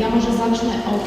Ja może zacznę od,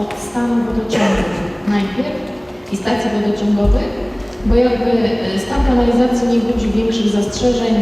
od stanu wodociągów. Najpierw i stacji wodociągowych, bo jakby e, stan kanalizacji nie budzi większych zastrzeżeń,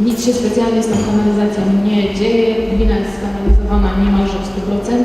nic się specjalnie z tą kanalizacją nie dzieje, gmina jest skanalizowana niemalże w 100%,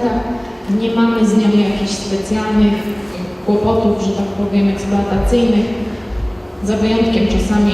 nie mamy z nią jakichś specjalnych kłopotów, że tak powiem, eksploatacyjnych, za wyjątkiem czasami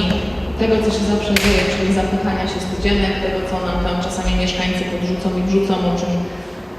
tego, co się zawsze dzieje, czyli zapychania się studzienek, tego, co nam tam czasami mieszkańcy podrzucą i wrzucą, o czym,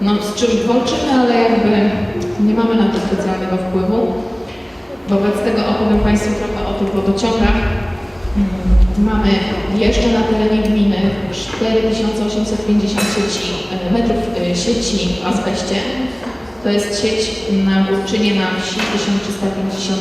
no, z czym walczymy, ale jakby nie mamy na to specjalnego wpływu. Wobec tego opowiem Państwu trochę o tych wodociągach. Mamy jeszcze na terenie gminy 4850 sieci, e, metrów e, sieci w azbeście. To jest sieć na Górczynie na wsi 1350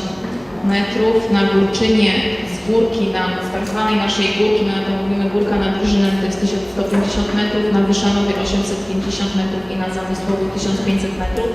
metrów, na Górczynie z górki, na, tak zwanej naszej górki, na to mówimy górka nad Drżynem, to jest 1150 metrów, na Wyszanowie 850 metrów i na Zamysłowie 1500 metrów.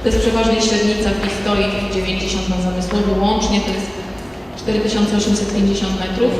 To jest przeważnie średnica w historii 90 na Zamysłowie, łącznie to jest 4850 metrów.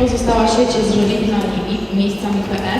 Pozostała sieć jest żeliwna i miejscami PE.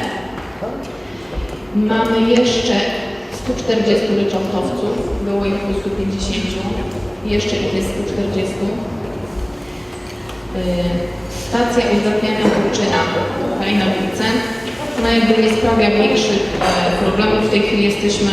Mamy jeszcze 140 ryczałtowców, było ich 250, jeszcze ich jest 140. Yy, Stacja uzdatniania Kurczyna, ulicy. Ona jakby nie sprawia większych e, problemów. W tej chwili jesteśmy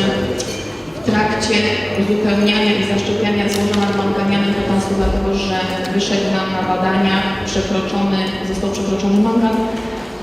w trakcie uzupełniania i zaszczepiania złoża nadmanganianem potasu, dlatego że wyszedł nam na badania przekroczony, został przekroczony mangan.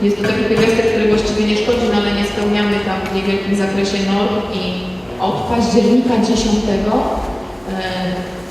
Jest to taki pierwiastek, który właściwie nie szkodzi, no ale nie spełniamy tam w niewielkim zakresie norm i od października 10 e,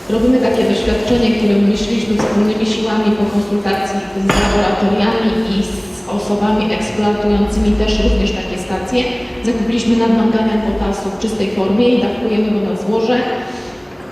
robimy takie doświadczenie, które wymyśliliśmy wspólnymi siłami po konsultacji z laboratoriami i z osobami eksploatującymi też również takie stacje. Zakupiliśmy nadmanganian potasu w czystej formie i dawkujemy go na złoże.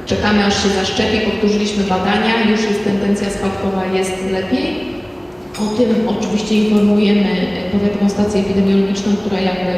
Czekamy aż się zaszczepi, powtórzyliśmy badania, już jest tendencja spadkowa, jest lepiej. O tym oczywiście informujemy powiatową stację epidemiologiczną, która jakby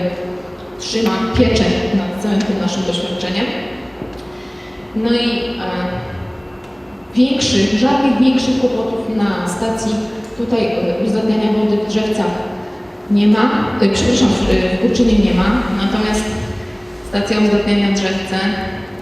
trzyma pieczę nad całym tym naszym doświadczeniem. No i e, większych, żadnych większych kłopotów na stacji tutaj e, uzdatniania wody w Drzewcach nie ma, e, przepraszam, e, w Kurczynie nie ma, natomiast stacja uzdatniania Drzewce,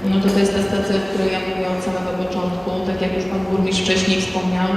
no to to jest ta stacja, o której ja mówiłam od samego początku, tak jak już Pan Burmistrz wcześniej wspomniał,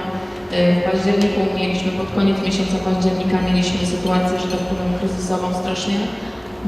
w październiku mieliśmy, pod koniec miesiąca października mieliśmy sytuację, że tak powiem, kryzysową strasznie,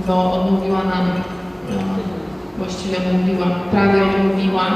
bo odmówiła nam, no, właściwie odmówiła, prawie odmówiła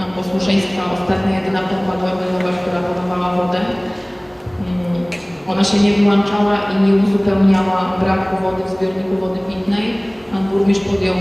posłuszeństwa ostatnia jedyna pompa głębinowa, która podawała wodę. Mm, Ona się nie wyłączała i nie uzupełniała braku wody w zbiorniku wody pitnej. Pan burmistrz podjął,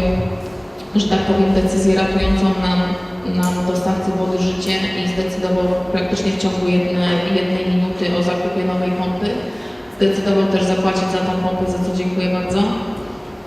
że tak powiem, decyzję ratującą nam, nam dostawcy wody życie i zdecydował praktycznie w ciągu jednej, jednej minuty o zakupie nowej pompy. Zdecydował też zapłacić za tą pompę, za co dziękuję bardzo.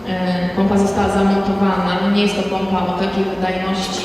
E, Pompa została zamontowana. Nie jest to pompa o takiej wydajności,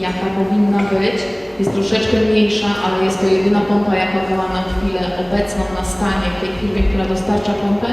jaka powinna być. Jest troszeczkę mniejsza, ale jest to jedyna pompa, jaka była na chwilę obecną na stanie w tej firmie, która dostarcza pompę.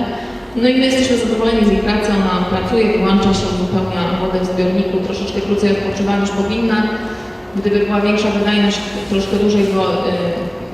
No i my jesteśmy zadowoleni z jej pracy. Ona pracuje, wyłącza się, uzupełnia wodę w zbiorniku, troszeczkę krócej odpoczywa niż powinna. Gdyby była większa wydajność, troszkę dłużej by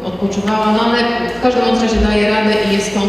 odpoczywała, no ale w każdym razie daje radę i jest to y,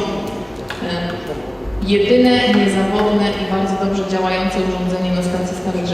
jedyne, niezawodne i bardzo dobrze działające urządzenie na stacji Drzewce.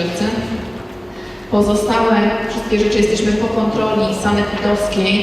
Pozostałe wszystkie rzeczy jesteśmy po kontroli sanepidowskiej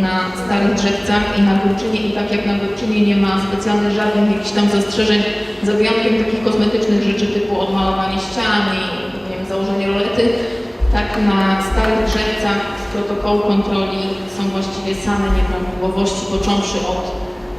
na Starych Drzewcach i na Górczynie. I tak jak na Górczynie nie ma specjalnych żadnych jakichś tam zastrzeżeń, za wyjątkiem takich kosmetycznych rzeczy typu odmalowanie ścian i nie wiem, założenie rolety, tak na Starych Drzewcach z protokołu kontroli są właściwie same nieprawidłowości, począwszy od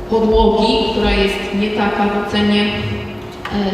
podłogi, która jest nie taka w ocenie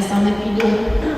sanepidu,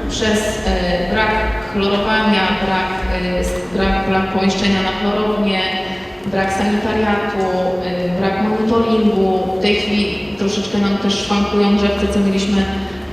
przez e, brak chlorowania, brak, e, brak, brak pomieszczenia na chlorownię, brak sanitariatu, e, brak monitoringu. W tej chwili troszeczkę nam też szwankują drzewce, co mieliśmy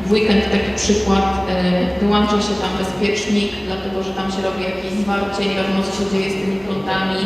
w weekend taki przykład. e, Wyłącza się tam bezpiecznik, dlatego że tam się robi jakieś zwarcie, nie wiadomo co się dzieje z tymi prądami.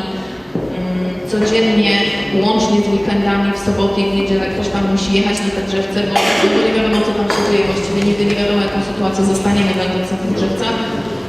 Codziennie, łącznie z weekendami, w soboty i w niedzielę ktoś tam musi jechać na te drzewce, bo, bo nie wiadomo co tam się dzieje, właściwie nigdy nie wiadomo jaką sytuację zostaniemy będąc na tych drzewcach.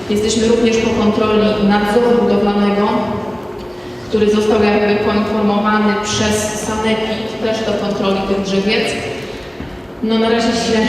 Jesteśmy również po kontroli nadzoru budowlanego, który został jakby poinformowany przez Sanepid też do kontroli tych drzewiec. No na razie się e,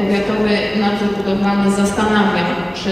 powiatowy nadzór budowlany zastanawia, czy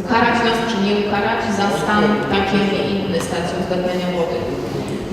ukarać nas, czy nie ukarać za stan taki, a nie inny stacji uzdatniania wody.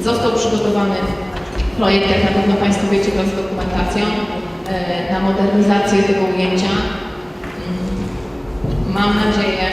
Został przygotowany projekt, jak na pewno Państwo wiecie, z dokumentacją e, na modernizację tego ujęcia. Mm, Mam nadzieję,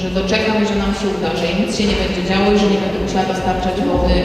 że doczekamy, że nam się uda, że nic się nie będzie działo i że nie będę musiała dostarczać wody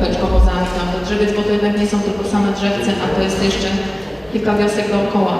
beczkowozami tam do drzewiec, bo to jednak nie są tylko same drzewce, a to jest jeszcze kilka wiosek dookoła.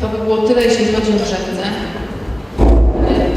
To by było tyle, jeśli chodzi o drzewce.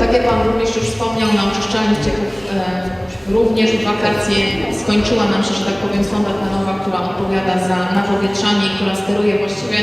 Tak jak Pan również już wspomniał, na oczyszczalni ścieków e, również w wakacje skończyła nam się, że tak powiem, sonda tlenowa, która odpowiada za napowietrzanie i która steruje właściwie,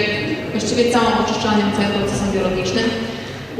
właściwie całą oczyszczalnią, całym procesem biologicznym.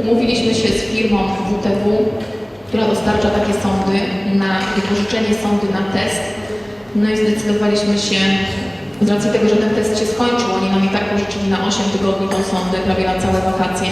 Umówiliśmy się z firmą WTW, która dostarcza takie sondy na wypożyczenie sondy na test. No i zdecydowaliśmy się, z racji tego, że ten test się skończył, oni nam i tak pożyczyli na 8 tygodni tą sondę, prawie na całe wakacje.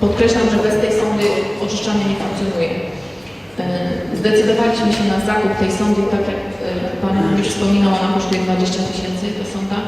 Podkreślam, że bez tej sondy oczyszczanie nie funkcjonuje. Yy, Zdecydowaliśmy się na zakup tej sondy, tak jak yy, Pan już wspominał, ona kosztuje 20 tysięcy, ta sonda,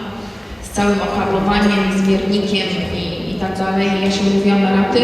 z całym okablowaniem, z miernikiem i, i tak dalej. Ja się mówiłam na raty,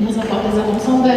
na zapłatę za tą sondę.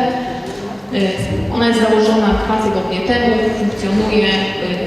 Yy, Ona jest założona dwa tygodnie temu, funkcjonuje,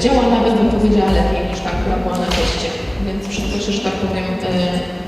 działa nawet, bym powiedziała, lepiej niż ta, która była na teście. Więc się, że tak powiem,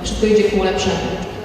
wszystko idzie ku lepszemu.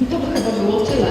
I to by chyba było tyle.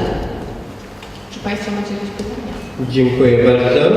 Czy Państwo macie jakieś pytania? Dziękuję bardzo.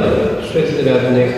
Czy z radnych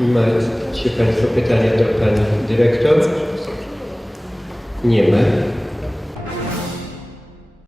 macie Państwo pytania do Pani Dyrektor? Nie ma.